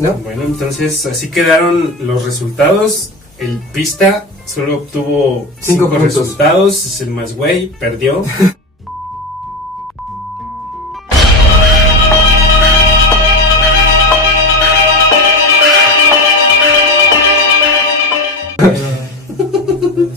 ¿no? Bueno, entonces así quedaron los resultados. El pista solo obtuvo Cinco cinco, puntos. resultados, es el más güey, perdió.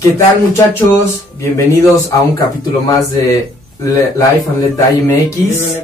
¿Qué tal muchachos? Bienvenidos a un capítulo más de Le- Life and Let Die MX.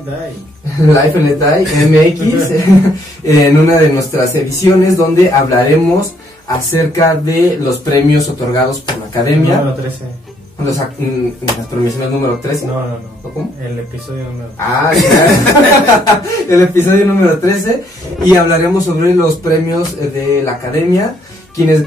Life and Die MX. en una de nuestras ediciones donde hablaremos acerca de los premios otorgados por la academia. Número 13. Los, ac- mm, las premiaciones número 13. No, no, no. ¿O cómo? El episodio número Ah, ya. el episodio número 13 y hablaremos sobre los premios de la academia, quiénes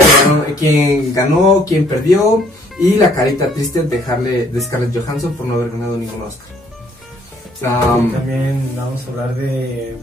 quién ganó, quién perdió y la carita triste de, Harley, de Scarlett Johansson por no haber ganado ningún Oscar. Um, también vamos a hablar de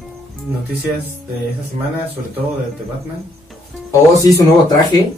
noticias de esa semana, sobre todo de The Batman. oh, sí, su nuevo traje.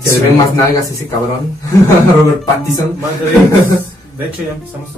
Se le Sí. ven más nalgas a ese cabrón. Robert Pattinson. Reeves, de hecho ya empezamos.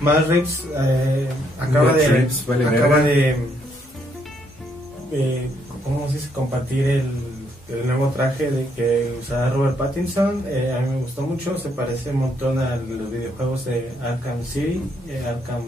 Matt Reeves eh, acaba de Reeves, vale acaba de, de ¿cómo se dice? compartir el, el nuevo traje de que usaba Robert Pattinson. Eh, a mí me gustó mucho, se parece un montón a los videojuegos de Arkham City, eh, Arkham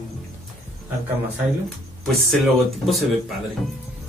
Arkham Asylum. Pues el logotipo se ve padre.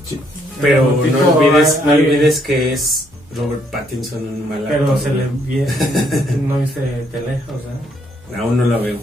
Sí. Pero no olvides, no olvides que es Robert Pattinson un mal Pero actor. se le vi- no viste de lejos, ¿eh? Aún no la veo.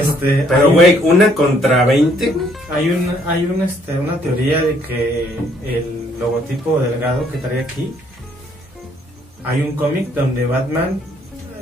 Este, Pero güey, una contra 20. Hay un, hay un, este, una teoría de que el logotipo delgado que trae aquí, hay un cómic donde Batman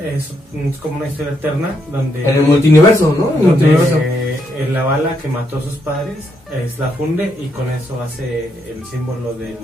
es, es como una historia eterna, donde, En el multiverso, ¿no? El multiverso. donde eh, la bala que mató a sus padres es la funde y con eso hace el símbolo del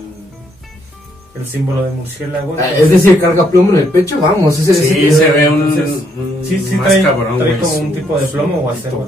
el símbolo de murciélago. Ah, Es decir, carga plomo en el pecho, vamos. Ese, Sí, ese- se ve un, entonces, un sí, sí más trae, cabrón, trae como un tipo de plomo o acero.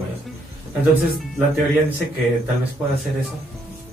Entonces la teoría dice que tal vez pueda ser eso,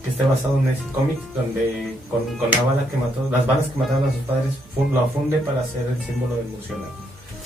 que esté basado en ese cómic donde con, con la bala que mató, las balas que mataron a sus padres, fun- lo funde para hacer el símbolo del murciélago.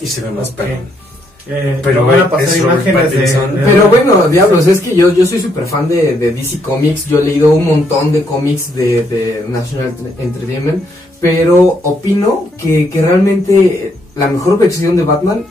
Y se ve más Ok. perrón. Eh, Pero, me van a güey, pasar es Robert imágenes de- Pattinson. de- Pero bueno, diablos, es que yo, yo soy súper fan de, de DC Comics, yo he leído un montón de cómics de, de National Entertainment, pero opino que, que realmente la mejor versión de Batman,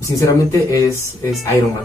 sinceramente, es, es Iron Man.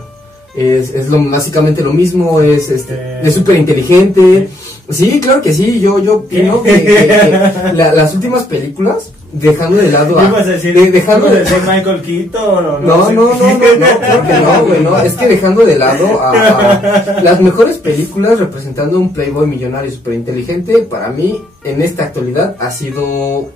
Es, es lo, básicamente lo mismo, es, este, Eh. es súper inteligente. Sí, claro que sí, yo, yo opino que, que- que la- las últimas películas, dejando de lado ¿Qué a... a decir? de- dejando ¿Ibas a de- decir Michael Keaton o no, sé no, no, no, no, creo que no, güey, no. Es que dejando de lado a, a las mejores películas representando un playboy millonario súper inteligente, para mí, en esta actualidad, ha sido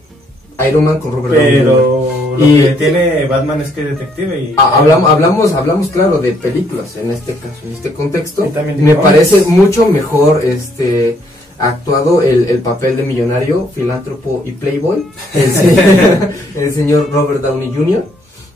Iron Man con Robert Downey Jr. Pero lo Y- que tiene Batman es que es detective y... Ah, hablamos, hablamos, hablamos, claro, de películas en este caso, en este contexto. Me parece mucho mejor este actuado el, el papel de millonario, filántropo y playboy, el, se- el señor Robert Downey Jr.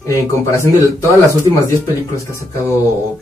En comparación de todas las últimas 10 películas que ha sacado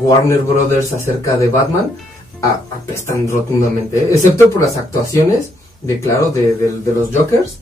Warner Brothers acerca de Batman, a- apestan rotundamente, ¿eh? excepto por las actuaciones de, claro, de, de- de los Jokers.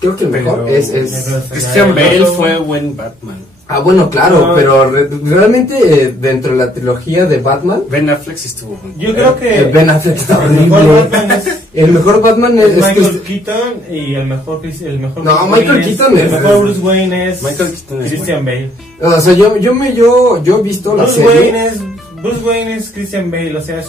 Creo que el mejor Pero- es, es, Christian el Bale fue buen Batman. Ah, bueno, claro, No. pero re- realmente eh, dentro de la trilogía de Batman, Ben Affleck estuvo. Yo creo que... eh, Ben Affleck está el mejor horrible. Batman es... El mejor Batman es, Es es Michael Keaton y el mejor el mejor No, Bruce Michael Wayne Keaton el es- mejor Bruce Wayne es Michael Keaton es Christian Bale. o sea, yo yo me yo yo he visto la Bruce serie. Wayne es Bruce Wayne es Christian Bale, o sea, es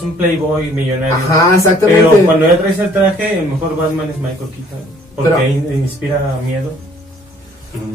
un playboy millonario. Ajá, exactamente. Pero cuando ya traes el traje, el mejor Batman es Michael Keaton, porque Pero- inspira miedo.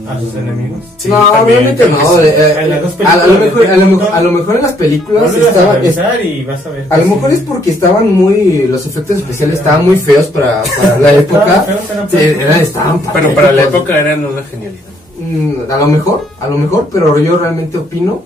a sus enemigos. Sí, no, también, obviamente no. a, a lo mejor, a, lo Tim mejor, Burton, a lo mejor en las películas Vuelves a estaba, es- revisar y vas a ver. a lo mejor sí. es porque estaban muy los efectos especiales estaban muy feos para, para la época. Estaban feos, eran Sí, feos. eran- estaban Pero para la época eran una genialidad. Mm, a lo mejor, a lo mejor, pero yo realmente opino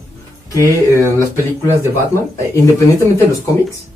que eh, las películas de Batman, eh, independientemente de los cómics,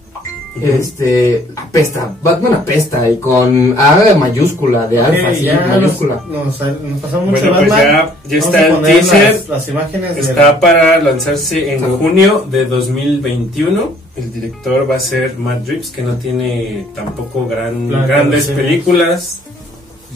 este apesta, Batman apesta y con A mayúscula de alfa, sí, nos, mayúscula. nos, nos pasamos mucho Bueno, de pues Batman. ya, ya está a el teaser. Las, las imágenes de- Está para lanzarse en junio de 2021. El director va a ser Matt Reeves, que no tiene tampoco gran, Blanca, grandes películas.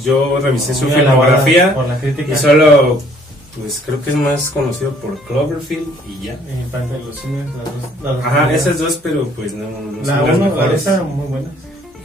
Yo revisé su filmografía por la crítica. y solo, pues creo que es más conocido por Cloverfield y ya. Eh, de los simios, las dos- las dos Ajá, primeras. esas dos, pero pues no, no La son uno, esa muy buena.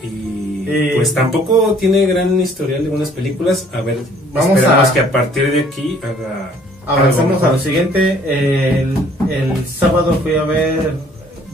Y Eh, pues tampoco tiene gran historial de buenas películas. A ver, Vamos esperamos a- que a partir de aquí haga. Avanzamos a lo siguiente. El, el sábado fui a ver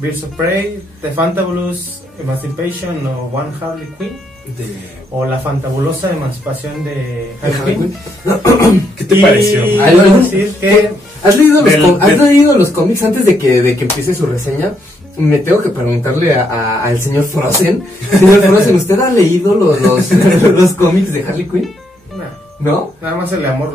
Birds of Prey, The Fantabulous Emancipation o One Harley Quinn. De- O la fantabulosa emancipación de Quinn. ¿Qué te Y pareció? decir que ¿Has leído, los Del- com- has del- leído los cómics antes de que, de que empiece su reseña? Me tengo que preguntarle a- a- al señor Frozen. Señor Frozen, ¿usted ha leído los, los, los cómics de Harley Quinn? nah, ¿No? nada más el amor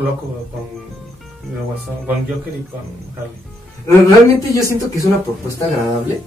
loco con el Guasón, con Joker y con Harley. Realmente yo siento que es una propuesta agradable,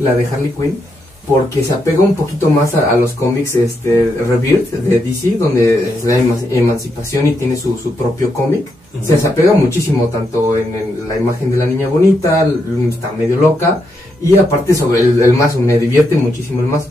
la de Harley Quinn, porque se apega un poquito más a, a los cómics este, Rebirth de DC, donde es la eman- emancipación y tiene su, su propio cómic. O sea, se apega muchísimo tanto en, el- la imagen de la niña bonita, está medio loca, y aparte sobre el, el mazo, me divierte muchísimo el mazo.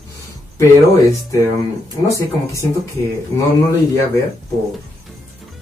Pero, este, um, no sé, como que siento que no, no lo iría a ver por,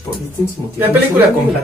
por distintos motivos. La película No cumple.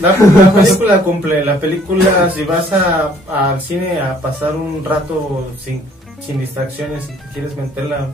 La, la película cumple. La película, si vas a- al cine a pasar un rato sin, sin distracciones y quieres meterla,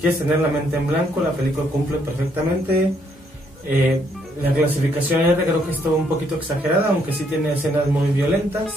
quieres tener la mente en blanco, la película cumple perfectamente. Eh, la clasificación R creo que está un poquito exagerada, aunque sí tiene escenas muy violentas.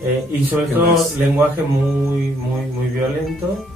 Eh, y sobre ¿Qué todo más? lenguaje muy, muy, muy violento.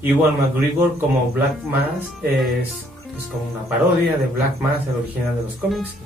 Igual McGregor como Black Mass es, es como una parodia de Black Mass, el original de los cómics.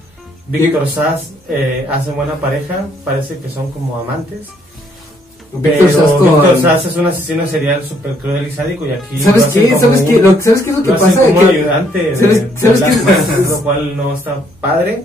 Victor Sass eh, hace buena pareja, parece que son como amantes. Victor Pero Victor Sass es un asesino serial súper cruel y sádico y aquí ¿Sabes qué? ¿Sabes qué? Lo, ¿Sabes qué es lo que lo pasa? como Que- ayudante de, ¿sabes- de sabes Black qué? Mass, lo cual no está padre.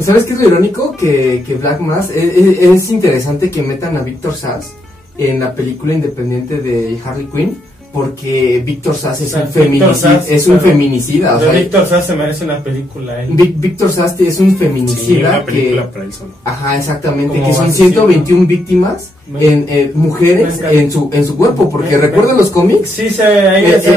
¿Sabes qué es lo irónico? Que, que Black Mass es, es- es interesante que metan a Victor Sass en la película independiente de Harley Quinn porque Victor Sass es O sea, un, Victor feminicida, Sass, es un claro. feminicida. o sea, Victor Sass se merece una película. Vic- Victor Sass es un Sí, feminicida una película que... para él solo. Ajá, exactamente, Como que son asesino. 121 víctimas Me- en, en mujeres me en su en su cuerpo, porque Me- recuerda me- los cómics. Sí, se, hay Eh, una escena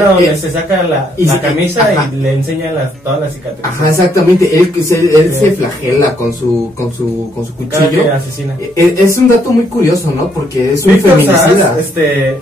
eh, donde eh, se saca la, y la camisa ajá. y le enseña las, todas las cicatrices. Ajá, exactamente, él, él, él Sí. se flagela con su con su con su cuchillo. que asesina. Eh, eh, Es un dato muy curioso, ¿no? Porque es un Victor feminicida. Sass, este, eh,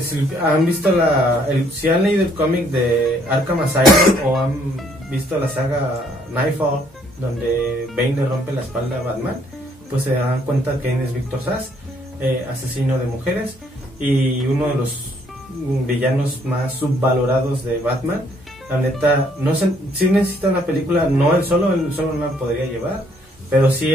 si han visto la, el, si han leído el cómic de Arkham Asylum o han visto la saga Nightfall, donde Bane le rompe la espalda a Batman, pues se dan cuenta que es Victor Sass, eh, asesino de mujeres y uno de los villanos más subvalorados de Batman. La neta, no se, sí necesita una película, no él solo, él solo no la podría llevar, pero sí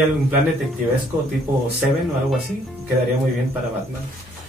un plan detectivesco tipo Seven o algo así, quedaría muy bien para Batman.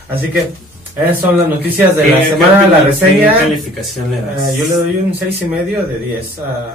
Así que esas son las noticias de la ¿Qué- semana, la reseña. ¿Qué calificación le das? Eh, yo le doy un seis y medio de 10 a,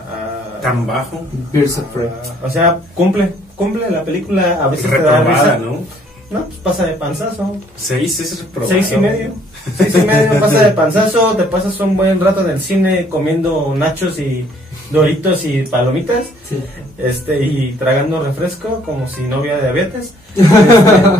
a- ¿Tan bajo? A- o sea, cumple, cumple la película, a veces te da Reprobada, risa. ¿no? No, pues pasa de panzazo. Seis es reprobado. Seis y medio. Seis y medio, pasa de panzazo, te pasas un buen rato en el cine comiendo nachos y doritos y palomitas. Sí. este y tragando refresco como si no hubiera diabetes Este,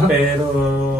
pero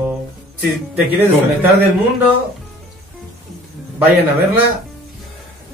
si te quieres desconectar del mundo vayan a verla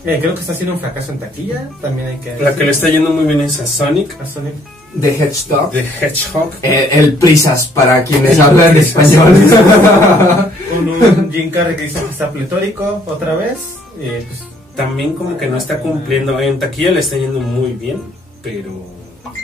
Eh, creo que está siendo un fracaso en taquilla también hay que La que le está yendo muy bien es a Sonic, a Sonic. The Hedgehog. de Hedgehog. Eh, el Prisas, para quienes hablan español. con un Jim Carrey que dice que está pletórico otra vez y pues También como que no está cumpliendo. En taquilla le está yendo muy bien, pero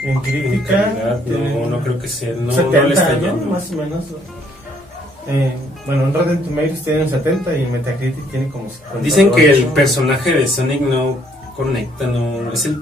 en en crítica calidad tiene no, no creo que sea. No, no 70 le está ¿no? yendo. más o menos Eh, bueno en Rotten Tomatoes tiene un 70 y Metacritic tiene como 58. Dicen que el personaje de Sonic no conecta, no es el,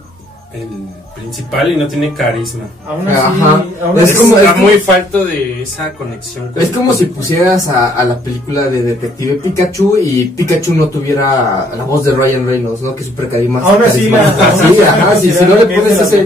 el principal y no tiene carisma. Aún así, Ajá. aún Es así- como- está como- muy falto de esa conexión. con Es como si pusieras a, a la película de Detective Pikachu y Pikachu no tuviera la voz de Ryan Reynolds, ¿no? Que es súper carisma- Aún carismática. aún Sí, así, ajá, sí, si no le es de pones ese,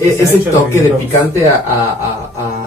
e- ese de toque de videojuegos. picante a, a-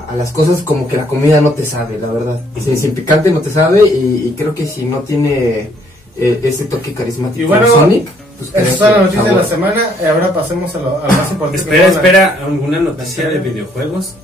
a- las cosas, como que la comida no te sabe, la verdad. Sí, sin picante no te sabe y, y creo que si no tiene eh, ese toque carismático Y bueno, Sonic, pues Esa es la noticia de la semana. Y ahora pasemos a lo, a lo más importante. Espera, espera, ¿alguna noticia de videojuegos?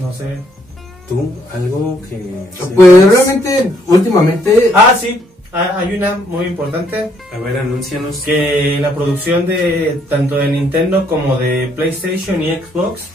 No sé. ¿Tú? ¿Algo que...? Pues realmente, últimamente, Ah, sí. Ah, hay una muy importante. A ver, anúncianos. Que la producción de tanto de Nintendo como de PlayStation y Xbox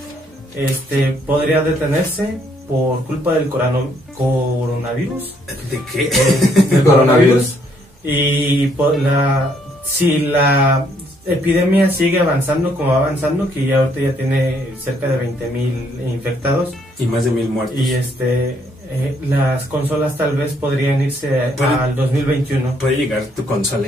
este, podría detenerse por culpa del corano- coronavirus. ¿De qué? eh, del coronavirus. Y por la, si la epidemia sigue avanzando como va avanzando, que ya ahorita ya tiene cerca de 20.000 infectados, Y más de mil muertos. y este eh, las consolas tal vez podrían irse al 2021. Puede llegar tu consola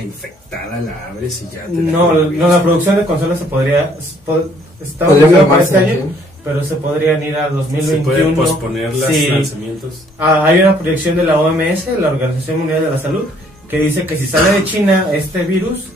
infectada, la abres y ya te No, coronavirus. no, la producción de consolas se podría... po- Está para este año, sí. Pero se podrían ir a Se 2021. puede posponer los Sí. lanzamientos. Ah, hay una proyección de la OMS, la Organización Mundial de la Salud, que dice que si sale de China este virus,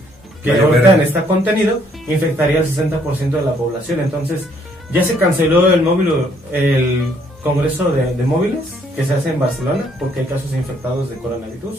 que ahorita está contenido, infectaría al 60% de la población. Entonces, ya se canceló el móvil, el congreso de, de móviles que se hace en Barcelona, porque hay casos infectados de coronavirus.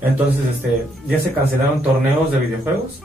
Entonces, este, ya se cancelaron torneos de videojuegos.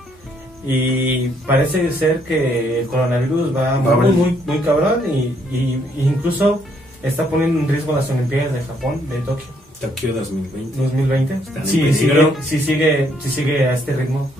Y parece ser que el coronavirus va muy, muy, muy cabrón y, y- y incluso está poniendo en riesgo las Olimpiadas de Japón, de Tokio, Tokio 2020. 2020. Están en Si peligro. sigue, si sigue, si sigue a este ritmo.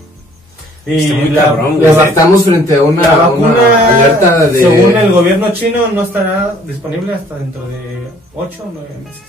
Y Está muy la, cabrón, la estamos frente a una, la una vacuna, alerta de... según el gobierno chino, no estará disponible hasta dentro de 8 o 9 meses.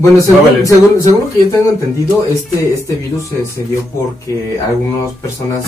Bueno, Va a según, según, según lo que yo tengo entendido, este, este virus se, se dio porque algunas personas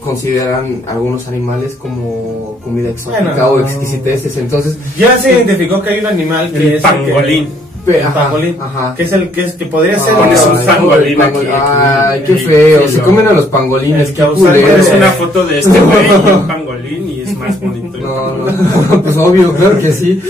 consideran algunos animales como comida exótica Bueno, o exquisiteces. Entonces, Ya se identificó que hay un animal que El es el que- pangolín. Pe- el ajá, pangolín, ajá. que es el que es que podría ser Pones un pangolín pangol- aquí, aquí. Ay, qué feo. Se comen a los pangolines. De- una foto de este güey y un pangolín y es más bonito. No, no, pues obvio, claro que sí.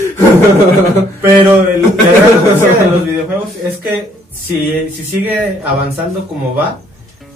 Pero el, la gran de los videojuegos es que si, si sigue avanzando como va,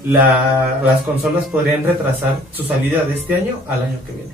la- las consolas podrían retrasar su salida de este año al año que viene.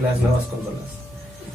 Las nuevas consolas.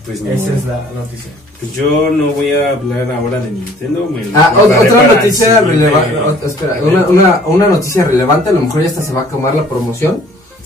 Pues no. Esa es la noticia. Pues yo no voy a hablar ahora de Nintendo. Ah, otra noticia relevante. Espera, una, una, una noticia relevante. A lo mejor ya hasta se va a acabar la promoción.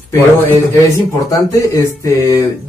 Pero es, es importante. Este.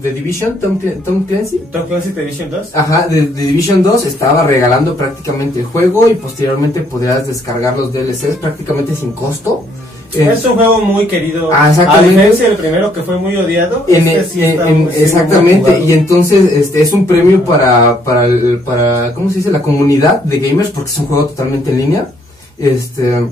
The Division, Tom, Tom Clancy. Tom Clancy Edition 2. Ajá, The, The Division 2 estaba regalando prácticamente el juego y posteriormente podrías descargar los DLCs prácticamente sin costo. Eh, Es un juego muy querido. Ah, A exactamente. diferencia del primero que fue muy odiado. En- este sí en- en- exactamente, y entonces este es un premio para, para, el- para, ¿cómo se dice? La comunidad de gamers, porque es un juego totalmente en línea. Este,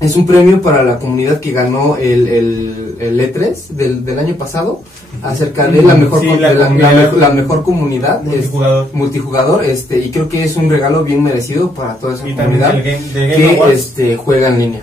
es un premio para la comunidad que ganó el, el, el E3 del, del año pasado, acerca de la mejor, sí, la mejor comunidad. es- Multijugador. multijugador, este, y creo que es un regalo bien merecido para toda esa Y comunidad game, Game que este, juega en línea.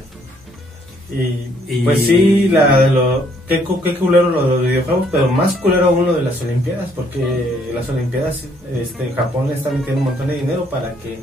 Y, Y- pues sí, la de lo, qué, qué culero lo de los videojuegos, pero más culero aún lo de las Olimpiadas, porque las Olimpiadas, este, Japón le está metiendo un montón de dinero para que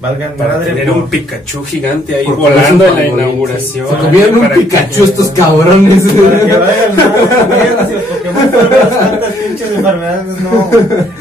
valgan Para madre tener por- un Pikachu gigante ahí Por volando en la inauguración. Se comieron un para que- Pikachu estos cabrones. para que valgan madre si los Pokémon fueran cuantas pinches enfermedades, no,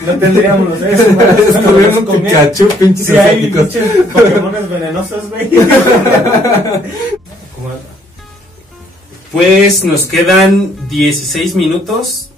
no tendríamos los seres humanos. Se comieron un. Pikachu, pinches Si hay pinches Pokémones venenosos, güey. Pues nos quedan 16 minutos.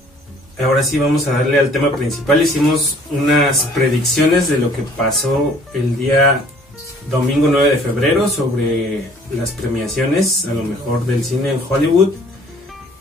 Ahora sí vamos a darle al tema principal. Hicimos unas predicciones de lo que pasó el día domingo 9 de febrero sobre las premiaciones, a lo mejor del cine en Hollywood.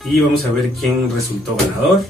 Y vamos a ver quién resultó ganador.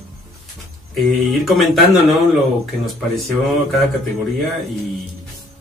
Eh, ir comentando ¿no? lo que nos pareció cada categoría y,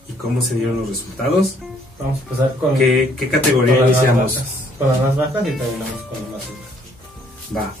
y cómo se dieron los resultados. Vamos a empezar con, ¿Qué, qué con categoría las iniciamos? bajas. Con las más bajas y terminamos con las más altas. Va.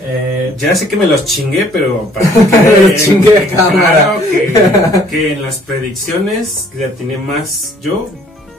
Eh, Ya sé que me los chingué, pero para que chingué a cámara. claro que, que en las predicciones le atiné más yo.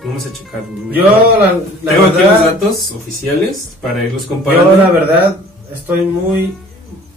Vamos a checar. yo, la, la Tengo aquí los verdad, datos oficiales para irlos yo comparando. la verdad estoy muy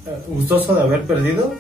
eh, gustoso de haber perdido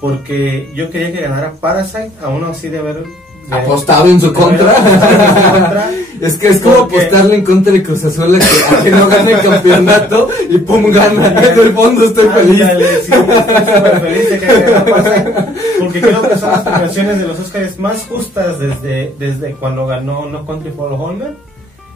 porque yo quería que ganara Parasite, aún así de haber Apostado en su en contra. contra. Es que es como Porque- apostarle en contra de Cruz Azul a que, a que no gane el campeonato y pum gana. Del fondo estoy feliz. Ándale, sí, estoy feliz de que porque creo que son las premiaciones de los Oscars más justas desde, desde cuando ganó No Country for Old Men.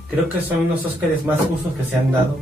Creo que son los Oscars más justos que se han dado.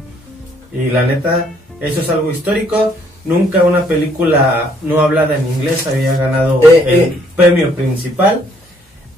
Y la neta, eso es algo histórico. Nunca una película no hablada en inglés había ganado Eh, el eh. premio principal.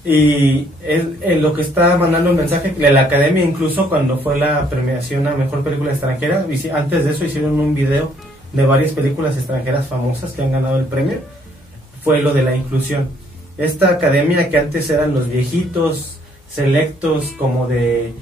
Y es, es lo que está mandando un mensaje la academia, incluso cuando fue la premiación a mejor película extranjera. Antes de eso hicieron un video de varias películas extranjeras famosas que han ganado el premio. Fue lo de la inclusión. Esta academia que antes eran los viejitos selectos como de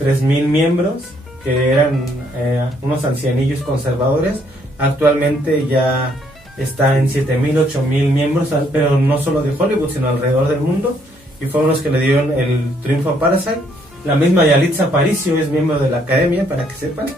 3.000 miembros, que eran eh, unos ancianillos conservadores. Actualmente ya está en 7.000, 8.000 miembros, pero no solo de Hollywood, sino alrededor del mundo. Y fueron los que le dieron el triunfo a Parasite. La misma Yalitza Aparicio es miembro de la academia, para que sepan.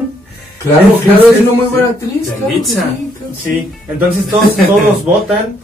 Claro, claro, es una muy buena actriz. claro que Yalitza. sí, claro. Sí, entonces todos, todos votan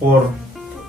por,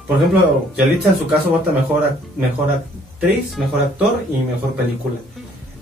por ejemplo, Yalitza en su caso vota mejor, mejor actriz, mejor actor y mejor película.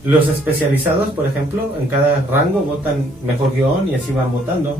Los especializados, por ejemplo, en cada rango votan mejor guion y así van votando,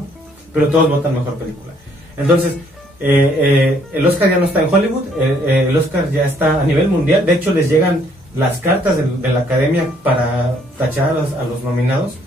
pero todos votan mejor película. Entonces, eh, eh, el Oscar ya no está en Hollywood, eh, eh, el Oscar ya está a nivel mundial, de hecho les llegan las cartas de, de la academia para tachar a los, a los nominados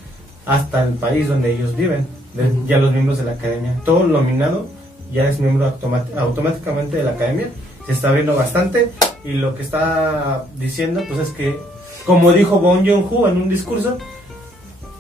hasta el país donde ellos viven, de- ya los miembros de la academia. Todo nominado ya es miembro automáticamente de la academia, se está viendo bastante y lo que está diciendo pues es que, como dijo Bon Joon-ho en un discurso,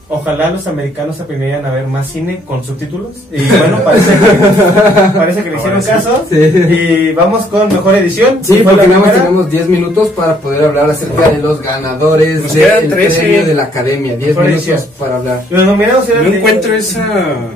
ojalá los americanos aprendieran a ver más cine con subtítulos y bueno, parece que, parece que le hicieron sí. caso Sí. y vamos con mejor edición. Sí, porque nada más tenemos 10 minutos para poder hablar acerca de los ganadores Nos del 13. premio de la academia. 10 Mejor minutos edición. para hablar. Los nominados eran No de- encuentro esa.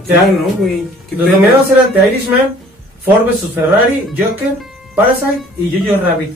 Ya. Claro, ¿no, güey? ¿Qué Los nominados eran The Irishman, Ford vs Ferrari, Joker, Parasite y Jojo Rabbit.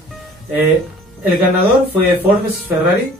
Eh, el ganador fue Ford vs Ferrari,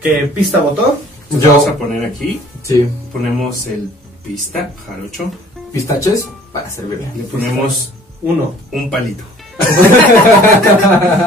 que pista votó. Entonces Yo- Vamos a poner aquí. Sí. Ponemos el pista, jarocho. Pistaches para servirle. Le ponemos Uno. un palito.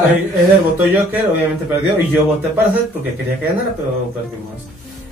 Eder votó Joker, obviamente perdió. Y yo voté Parasite porque quería que ganara, pero perdimos.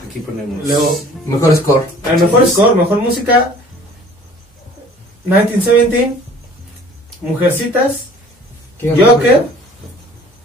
Aquí ponemos. Luego, Mejor score. el mejor score, mejor música: 1917, Mujercitas. Joker,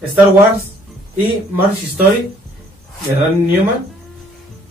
Star Wars y March Story de Randy Newman.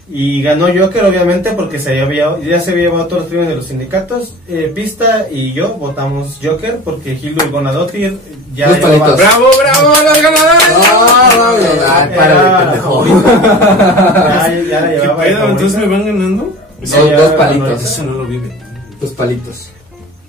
Y ganó Joker, obviamente, porque se había, ya se había llevado todos los premios de los sindicatos. Eh, Pista y yo votamos Joker porque Hildur Gonadotir ya Dos llevaba- palitos. ¡Bravo, bravo, los ganadores! Ah, ay, Era- para, pendejo. Ya, ya. ¿Entonces me van ganando? Dos, ya dos ganó palitos. Eso no lo vive. Dos palitos.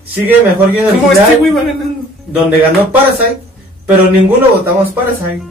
Sigue mejor ¿Cómo original, este güey va ganando? donde ganó Parasite, pero ninguno votamos Parasite.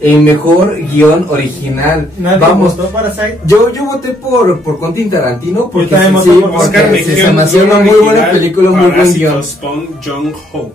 El mejor guion original. Nadie Vamos. votó Parasite. Yo, yo voté por, por Quentin Tarantino porque, sí, por porque Oscar se- me hacía guion una muy buena película, muy buen guion. Bong Joon-ho.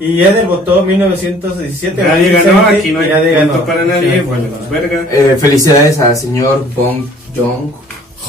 Y Eder votó 1917. Nadie ganó, 1917, aquí no hay nadie punto ganó. para Aquí no nadie, vale los verga. Eh, felicidades al señor Bong Joon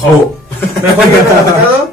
Ho. Mejor guion adaptado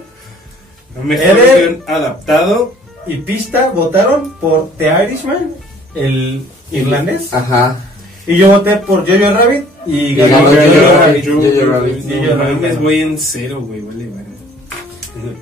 Mejor guion adaptado. y pista votaron por The Irishman, el irlandés. Ajá. Y yo voté por Jojo Rabbit y ganó Jojo Rabbit. Jojo Rabbit. No Jojo Rabbit. mames, voy en cero, güey, vale, vale.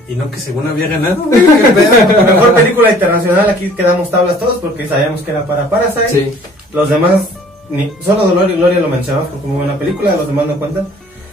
Y no que según había ganado, güey. Mejor película internacional, aquí quedamos tablas todos porque sabíamos que era para Parasite. Sí. Los demás, ni, solo Dolor y Gloria lo mencionamos porque muy buena película, los demás no cuentan.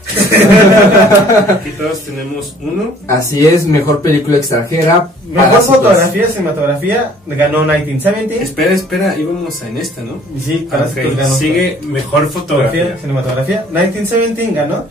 Aquí todos tenemos uno. Así es, mejor película extranjera. Mejor fotografía, cinematografía, ganó 1970. Espera, espera, íbamos en esta, ¿no? Sí, Parásitos Ok, ganó. Sigue mejor fotografía, fotografía. cinematografía. 1917 ganó.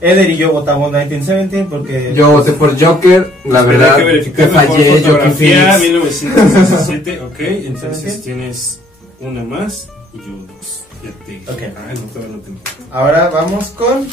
Eder y yo votamos 1917 porque Yo voté por Joker, la verdad que que verificar mejor fallé, Phoenix. 1917, ok, entonces tienes una más y yo dos. Ya te dije. Ok. No, todavía no tengo. ahora vamos con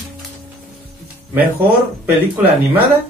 mejor película animada.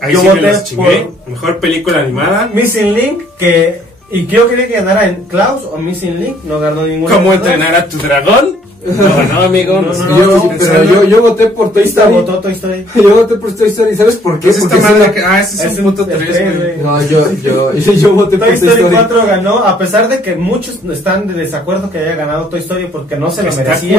Ahí Yo sí me voté chingué. Mejor película animada. Missing Link que y yo quería que ganara en Klaus o Missing Link, no ganó ninguna. ¿Cómo de las dos. entrenar a tu dragón? No, no, amigo. No, no, Yo- pero yo, yo voté por Toy Story. votó Toy Story. Yo voté por Toy Story. ¿Sabes por qué? ¿Qué es esta Porque es madre que- Ah, ese es, Es puto tres, 3, güey. No, yo, yo, yo voté por Toy Toy Story Story. 4 ganó, a pesar de que muchos están de desacuerdo que haya ganado Toy Story porque no se lo Está merecía.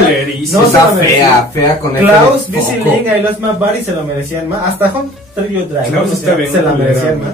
culerísimo. No Está fea, fea con el Klaus, pene Missing poco. Link y Los Más Buddy se lo merecían más. Hasta Home Trio Drive Klaus está bien se la merecían más.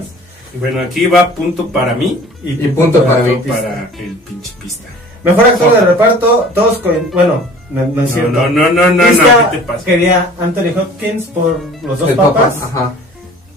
Bueno, aquí va punto para mí. Y punto para mí. Punto para el pinche pista. Mejor actor de reparto, todos con. Bueno, no, no es No, cierto. no, no, no, no, Pista no, ¿qué te pasa? Quería Anthony Hopkins por los dos El papá, papas. ajá.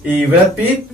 Y Brad Pitt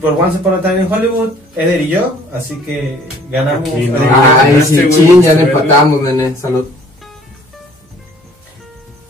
por Once Upon a Time in Hollywood. Eder y yo. Así que ganamos. Aquí no. Ay, sí, chin, ya le empatamos, nene. Salud.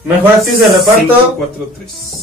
Mejor actriz de reparto. 5, 4, 3.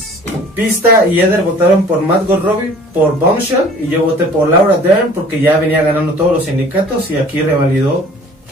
Pista y Eder votaron por Margot Robbie por Bombshell y yo voté por Laura Dern porque ya venía ganando todos los sindicatos y aquí revalidó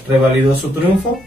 revalidó su triunfo.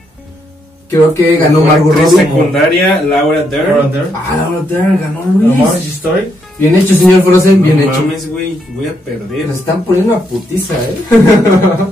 Creo que ganó Margot Robbie. secundaria, Laura Dern. Ah, Laura Dern ganó A Luis. Story. Bien hecho, señor Frozen, bien no hecho. mames, güey, voy a perder. Nos están poniendo una putiza, ¿eh?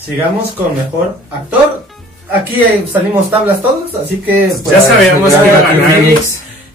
Sigamos con mejor actor. Aquí eh, salimos tablas todos, así que pues, Ya sabíamos que iba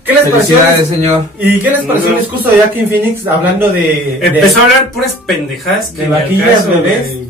¿Qué les pareció? Felicidades, señor. ¿Y qué les pareció No. el discurso de Joaquin Phoenix hablando de, Empezó a hablar puras pendejadas que de vaquillas caso, bebés?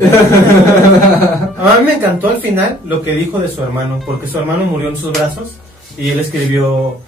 A mí me encantó al final lo que dijo de su hermano, porque su hermano murió en sus brazos y él escribió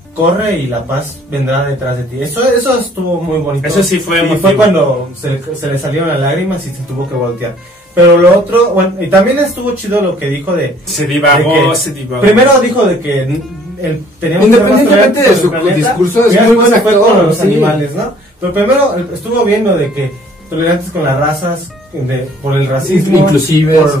corre y la paz vendrá detrás de ti. Eso eso estuvo muy bonito. Eso sí fue Y emotivo. fue cuando se, se le salieron las lágrimas y se tuvo que voltear. Pero lo otro, bueno, y también estuvo chido lo que dijo de Se divagó, de que- se divagó. Primero dijo de que el, teníamos Independientemente de su planeta, discurso, es muy buen actor, con los sí. animales, ¿no? Pero primero estuvo viendo de que tolerantes con las razas, de- por el racismo, Inclusives, por,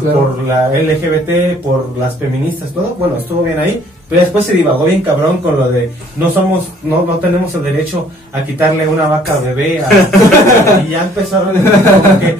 claro. por la LGBT, por las feministas, todo. Bueno, estuvo bien ahí. Pero después se divagó bien cabrón con lo de no somos, no, no tenemos el derecho a quitarle una vaca bebé. a- y ya empezaron como que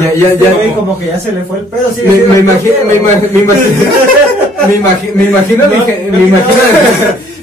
Ya, ya, ya. como que ya se le fue el pedo. Me, imagino, me imagino, me imagi- me imagino, No, no, me no. imagino,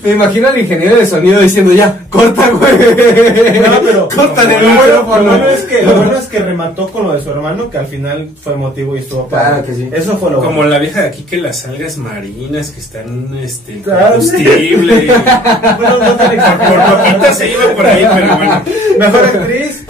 me imagino al ingeniero de sonido diciendo ya, corta, güey. No, pero Córtale el lo, bueno, lo micrófono. bueno es que, lo bueno es que remató con lo de su hermano, que al final fue emotivo y estuvo padre. Claro que sí. Eso fue lo Como bueno. la vieja de aquí que las algas marinas que están este Claro, combustible. Bueno, no tan por exagerado. poquito se iba por ahí, pero bueno. Mejor actriz.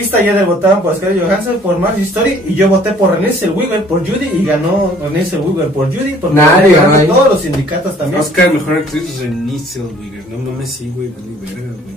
Pista ya del votaron por Scarlett Johansson, por Marge Story y yo voté por Renée Zellweger por Judy y ganó Renée Zellweger por Judy porque Nadie ganó ahí. todos los sindicatos también. Oscar, mejor actriz Renée Zellweger. No mames, sí, güey, vale verga, güey.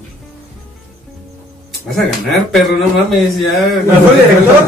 Vas a ganar, perro, no mames, ya. Mejor director.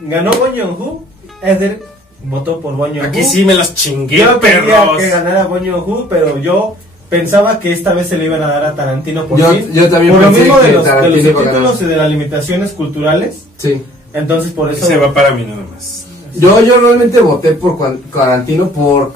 Ganó Bon Joon-ho. Eder votó por Bon Joon-ho. Aquí sí me los chingué, Yo quería perros. que ganara Bon Joon-ho, pero yo pensaba que esta vez se le iban a dar a Tarantino por Yo- fin. yo también por lo mismo de los, de Tarantino los subtítulos y de las limitaciones culturales. Sí. Entonces por eso Se va para mí nada más. Yo, yo realmente voté por Cuarantino por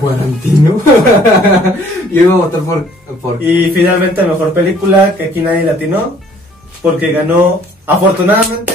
Cuarantino. yo iba a votar por, por y finalmente mejor película que aquí nadie latinó porque ganó afortunadamente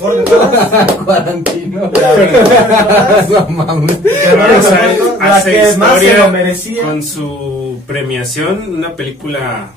mejor de todas. Cuarantino. La mejor de todas. No mames. Que más se lo merecía. Con su premiación, una película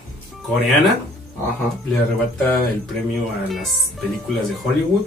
coreana, Ajá. le arrebata el premio a las películas de Hollywood.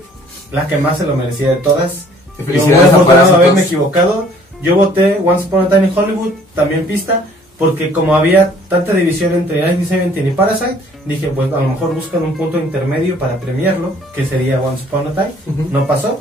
la que más se lo merecía de todas. Felicidades de Parásitos. haberme equivocado. Yo voté Once Upon a Time in Hollywood, también pista, porque como había tanta división entre 1917 y Parasite, dije, pues a lo mejor buscan un punto intermedio para premiarlo, que sería Once Upon a Time. No pasó.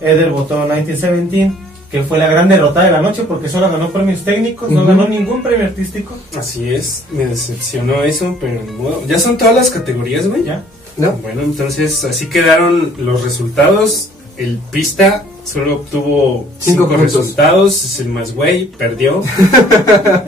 Eder votó 1917, que fue la gran derrotada de la noche, porque solo ganó premios técnicos, no ganó ningún premio artístico. Así es, me decepcionó eso, pero ni modo. Ya son todas las categorías, güey. Ya. ¿No? Bueno, entonces así quedaron los resultados. El pista solo obtuvo Cinco resultados, es el más güey, perdió.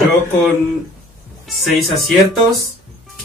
Yo con seis aciertos,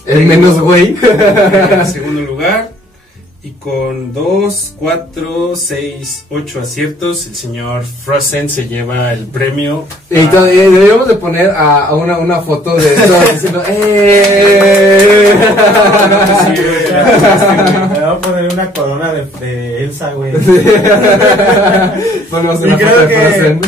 El menos güey. en segundo lugar. Y con dos, cuatro, seis, ocho aciertos, el señor Frozen se lleva el premio. Y a- todavía deberíamos de poner a, a una, una foto de todos diciendo ¡Eh! Sí, güey. Me voy a poner una corona de, de Elsa, güey. Ponemos Y una creo foto de que- Frozen.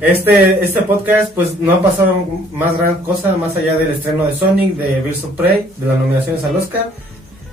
Este, este podcast pues no ha pasado más gran cosa más allá del estreno de Sonic, de Birds of Prey, de las nominaciones al Oscar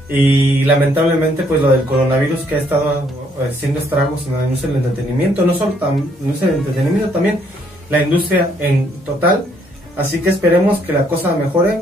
y lamentablemente pues lo del coronavirus que ha estado eh, haciendo estragos en la industria del entretenimiento, no solo tam- la industria del entretenimiento, también la industria en total. Así que esperemos que la cosa mejore.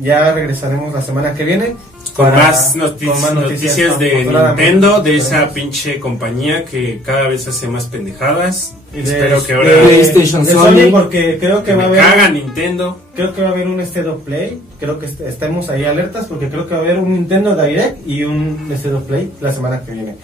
Ya regresaremos la semana que viene Con para- más, noti- con más noticias, de afortunadamente. Nintendo, de esa pinche compañía que cada vez hace más pendejadas. Y de- Espero que de- ahora PlayStation de Sony. porque creo que que va a haber caga Nintendo. Creo que va a haber un State of Play. Creo que est- estemos ahí alertas porque creo que va a haber un Nintendo Direct y un of Play la semana que viene.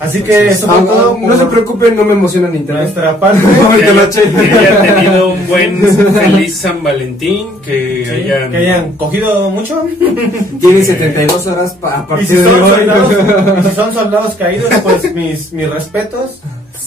Así que Entonces, eso fue Ah, todo. no se preocupen, no me emociona Nintendo. nuestra parte. Que haya, che. que haya tenido un buen feliz San Valentín, que Sí, hayan... que hayan cogido mucho. Tienen 72 horas pa- a Y partir si, de son hoy. soldados, y si son soldados caídos, pues mis, mis respetos.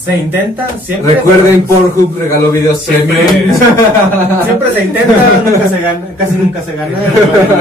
Se intenta, siempre. Recuerden, Pornhub regaló videos Siempre. Siempre se intenta, nunca se gana, casi nunca se gana.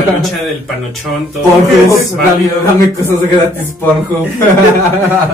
la lucha del panochón, todo Pornhub, es válido. dame cosas gratis, Pornhub.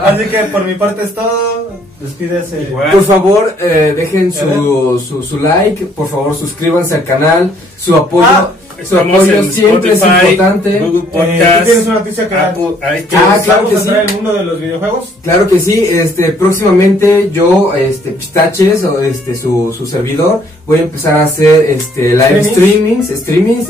Así que por mi parte es todo. Despídese. Igual. Por favor, eh, dejen su, su, su like, por favor suscríbanse al canal, su apoyo, Ah, Estamos apoyo en siempre es importante. Google Eh, ¿tú Podcast, tienes una noticia que dar? Apple. Ah, claro ¿Vamos que sí. al mundo de los videojuegos? Claro que sí, este, próximamente yo, este, Pistaches, o este, su, su servidor, voy a empezar a hacer, este, live Streamings. streamings,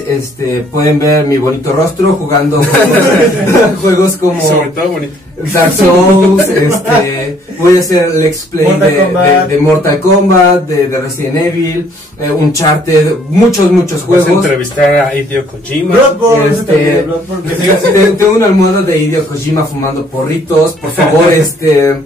este, pueden ver mi bonito rostro jugando juegos, juegos como Sobre todo bonito. Dark Souls, este, voy a hacer el Let's Play Mortal de, de- de Mortal Kombat, de, de Resident Evil, eh, Uncharted, muchos, muchos Vas a juegos. entrevistar a Hideo Kojima. Bloodborne, Este, Bloodborne, Tengo una almohada de Hideo Kojima fumando porritos, por favor, este...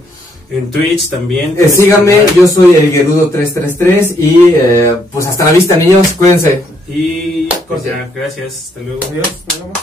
En Twitch también. Eh, síganme, yo soy el Gerudo333 y eh, pues hasta la vista niños, cuídense. Y pues ya, gracias. Hasta luego. Adiós, nos vemos.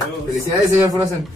Adiós. Felicidades señor Frozen.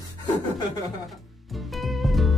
Música